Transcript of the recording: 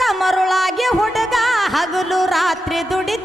ಮರುಳಾಗಿ ಹುಡುಗ ಹಗಲು ರಾತ್ರಿ ದುಡಿ